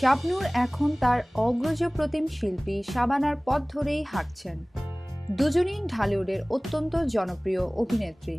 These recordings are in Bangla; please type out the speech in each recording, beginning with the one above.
শাবনূর এখন তার অগ্রজ প্রতিম শিল্পী শাবানার পথ ধরেই হাঁটছেন। দুজনেই ঢালিউডের অত্যন্ত জনপ্রিয় অভিনেত্রী।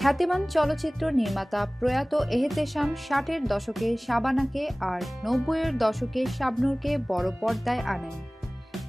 খ্যাতিমান চলচ্চিত্র নির্মাতা প্রয়াত এহেতেশাম ষাটের দশকে শাবানাকে আর নব্বইয়ের দশকে শাবনূরকে বড় পর্দায় আনেন।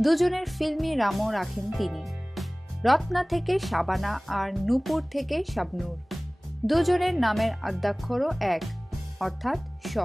দুজনের ফিল্মি রামও রাখেন তিনি। রত্না থেকে শাবানা আর নূপুর থেকে শাবনূর। দুজনের নামের আদ্যাক্ষরও এক, অর্থাৎ স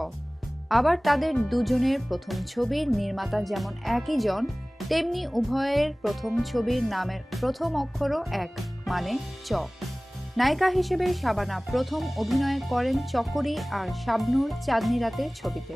আবার তাদের দুজনের প্রথম ছবির নির্মাতা যেমন একই জন, তেমনি উভয়ের প্রথম ছবির নামের প্রথম অক্ষরও এক মানে চ। নায়িকা হিসেবে শাবানা প্রথম অভিনয় করেন চকরি আর শাবনুর চাঁদনি রাতের ছবিতে।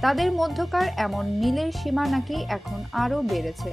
তাদের মধ্যকার এমন মিলের সীমা নাকি এখন আরও বেড়েছে।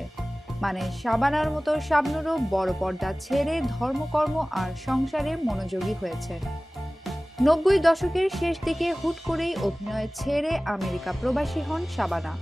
মানে শাবানার মতো শাবনুরও বড় পর্দা ছেড়ে ধর্মকর্ম আর সংসারে মনোযোগী হয়েছে। নব্বই দশকের শেষ দিকে হুট করেই অভিনয় ছেড়ে আমেরিকা প্রবাসী হন শাবানা।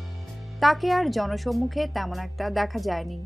তাকে আর জনসম্মুখে তেমন একটা দেখা যায়নি।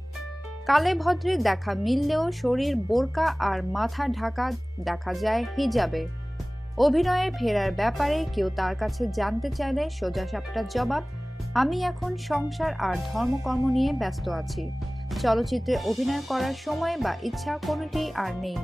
কালে ভদ্রে দেখা মিললেও শরীর বোরকা আর মাথা ঢাকা দেখা যায় হিজাবে। অভিনয়ে ফেরার ব্যাপারে কেউ তার কাছে জানতে চাইলে সোজা সাপটা জবাব, আমি এখন সংসার আর ধর্মকর্ম নিয়ে ব্যস্ত আছি। চলচ্চিত্রে অভিনয় করার সময় বা ইচ্ছা কোনোটি আর নেই।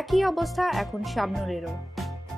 একই অবস্থা এখন শাবনুরেরও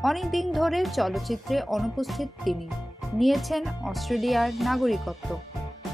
অনেকদিন ধরে চলচ্চিত্রে অনুপস্থিত তিনি। নিয়েছেন অস্ট্রেলিয়ার নাগরিকত্ব।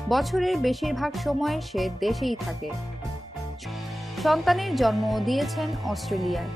বছরের বেশিরভাগ সময় সে দেশেই থাকে। সন্তানের জন্ম দিয়েছেন অস্ট্রেলিয়ায়।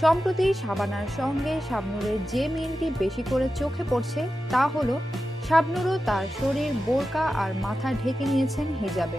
সম্প্রতি শাবানার সঙ্গে শাবনুরের যে মিলটি বেশি করে চোখে পড়ছে, তা হলো, শাবনুরও তার শরীর বোরকা আর মাথা ঢেকে নিয়েছেন হিজাবে।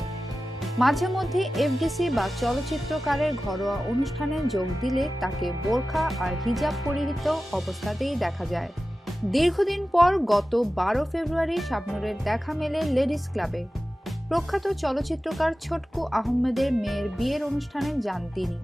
মাঝে মধ্যে এফডিসি বা চলচ্চিত্রকারের ঘরোয়া অনুষ্ঠানে যোগ দিলে তাকে বোরখা আর হিজাব পরিহিত অবস্থাতেই দেখা যায়। দীর্ঘদিন পর গত বারো ফেব্রুয়ারি শাবনুরের দেখা মেলে লেডিস ক্লাবে প্রখ্যাত চলচ্চিত্রকার ছোটকু আহমেদের মেয়ের বিয়ের অনুষ্ঠানে যান তিনি।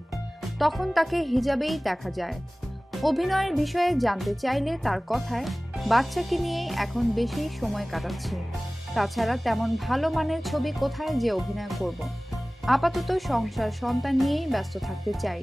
তখন তাকে হিজাবেই দেখা যায়। অভিনয়ের বিষয়ে জানতে চাইলে তার কথায়, বাচ্চাকে নিয়েই এখন বেশি সময় কাটাচ্ছি। তাছাড়া তেমন ভালো মানের ছবি কোথায় যে অভিনয় করব? আপাতত সংসার সন্তান নিয়েই ব্যস্ত থাকতে চাই।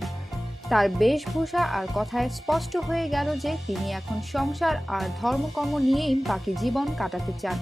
তার বেশভূষা আর কথায় স্পষ্ট হয়ে গেল যে তিনি এখন সংসার আর ধর্মকর্ম নিয়েই বাকি জীবন কাটাতে চান।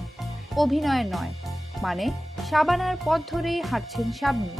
অভিনয় নয় মানে সাবানার পথ ধরেই হাঁটছেন সাবনি